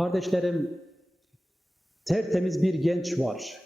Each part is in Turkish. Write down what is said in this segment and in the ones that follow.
Kardeşlerim, tertemiz bir genç var.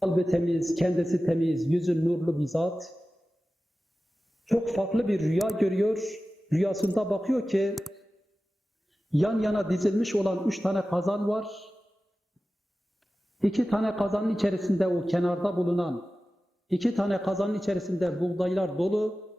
Kalbi temiz, kendisi temiz, yüzü nurlu bir zat. Çok farklı bir rüya görüyor. Rüyasında bakıyor ki yan yana dizilmiş olan üç tane kazan var. İki tane kazanın içerisinde o kenarda bulunan iki tane kazanın içerisinde buğdaylar dolu.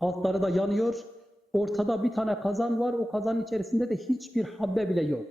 Altları da yanıyor. Ortada bir tane kazan var. O kazanın içerisinde de hiçbir habbe bile yok.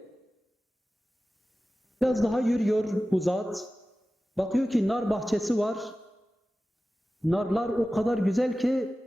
Biraz daha yürüyor bu zat. Bakıyor ki nar bahçesi var. Narlar o kadar güzel ki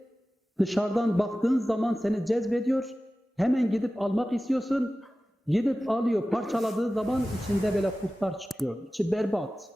dışarıdan baktığın zaman seni cezbediyor. Hemen gidip almak istiyorsun. Gidip alıyor, parçaladığı zaman içinde böyle kurtlar çıkıyor. İçi berbat.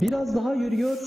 Biraz daha yürüyor.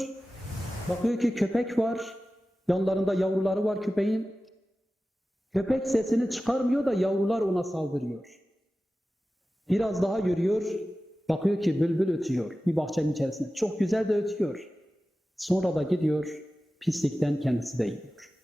Bakıyor ki köpek var. Yanlarında yavruları var köpeğin. Köpek sesini çıkarmıyor da yavrular ona saldırıyor. Biraz daha yürüyor. Bakıyor ki bülbül ötüyor bir bahçenin içerisinde. Çok güzel de ötüyor. Sonra da gidiyor pislikten kendisi de yiyor.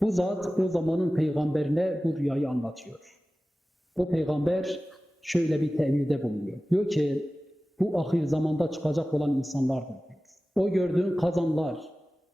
Bu zat o zamanın peygamberine bu rüyayı anlatıyor. O peygamber şöyle bir tevilde bulunuyor. Diyor ki bu ahir zamanda çıkacak olan insanlardır. O gördüğün kazanlar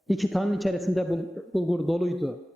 iki tanenin içerisinde bulgur doluydu.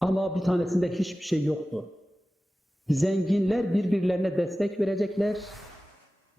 Ama bir tanesinde hiçbir şey yoktu. Zenginler birbirlerine destek verecekler.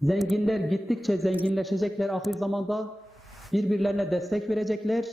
Zenginler gittikçe zenginleşecekler ahir zamanda. Birbirlerine destek verecekler.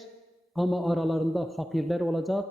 Ama aralarında fakirler olacak.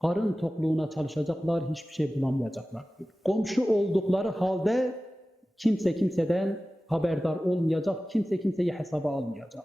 Karın tokluğuna çalışacaklar, hiçbir şey bulamayacaklar. Komşu oldukları halde kimse kimseden haberdar olmayacak, kimse kimseyi hesaba almayacak.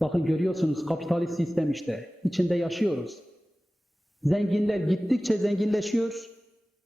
Bakın görüyorsunuz kapitalist sistem işte. İçinde yaşıyoruz. Zenginler gittikçe zenginleşiyor.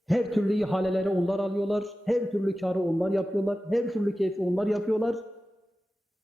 Her türlü ihaleleri onlar alıyorlar. Her türlü karı onlar yapıyorlar. Her türlü keyfi onlar yapıyorlar.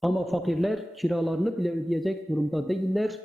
Ama fakirler kiralarını bile ödeyecek durumda değiller.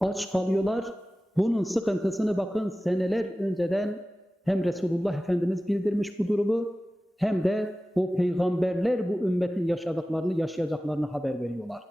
Aç kalıyorlar. Bunun sıkıntısını bakın seneler önceden hem Resulullah Efendimiz bildirmiş bu durumu hem de o peygamberler bu ümmetin yaşadıklarını, yaşayacaklarını haber veriyorlar.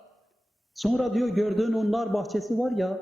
Sonra diyor gördüğün onlar bahçesi var ya,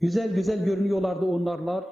güzel güzel görünüyorlardı onlarlar.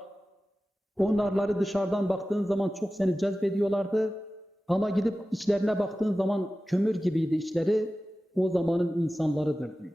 Onlarları dışarıdan baktığın zaman çok seni cezbediyorlardı. Ama gidip içlerine baktığın zaman kömür gibiydi içleri. O zamanın insanlarıdır diyor.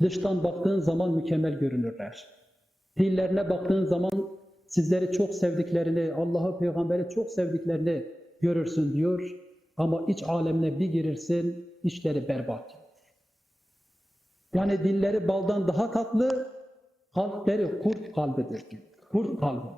Dıştan baktığın zaman mükemmel görünürler. Dillerine baktığın zaman sizleri çok sevdiklerini, Allah'ı, peygamberi çok sevdiklerini görürsün diyor. Ama iç alemine bir girirsin, içleri berbat. Yani dilleri baldan daha tatlı, kalpleri kurt kalbidir. Kurt kalbi.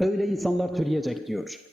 Öyle insanlar türeyecek diyor.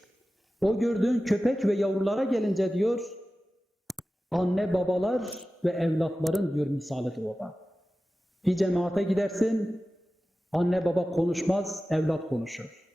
O gördüğün köpek ve yavrulara gelince diyor, anne babalar ve evlatların diyor misalidir o da. Bir cemaate gidersin, anne baba konuşmaz, evlat konuşur.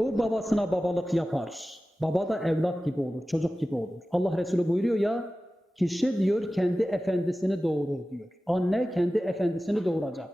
O babasına babalık yapar. Baba da evlat gibi olur, çocuk gibi olur. Allah Resulü buyuruyor ya, kişi diyor kendi efendisini doğurur diyor. Anne kendi efendisini doğuracak.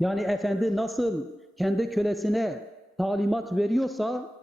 Yani efendi nasıl kendi kölesine talimat veriyorsa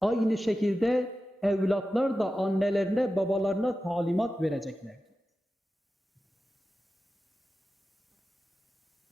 aynı şekilde evlatlar da annelerine, babalarına talimat verecekler.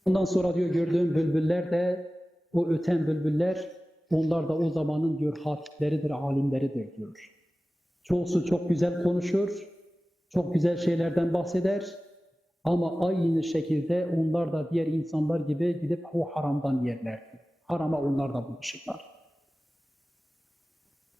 Ondan sonra diyor gördüğüm bülbüller de o öten bülbüller onlar da o zamanın diyor hatipleridir, alimleridir diyor. Çoğusu çok güzel konuşur, çok güzel şeylerden bahseder ama aynı şekilde onlar da diğer insanlar gibi gidip o haramdan yerler. Harama onlar da bulaşırlar.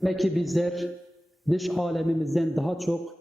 Demek ki bizler dış alemimizden daha çok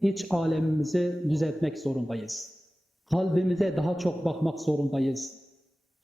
iç alemimizi düzeltmek zorundayız. Kalbimize daha çok bakmak zorundayız.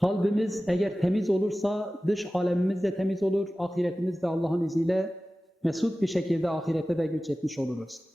Kalbimiz eğer temiz olursa dış alemimiz de temiz olur, ahiretimiz de Allah'ın izniyle mesut bir şekilde ahirete de göç etmiş oluruz.